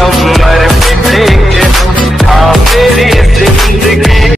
no blood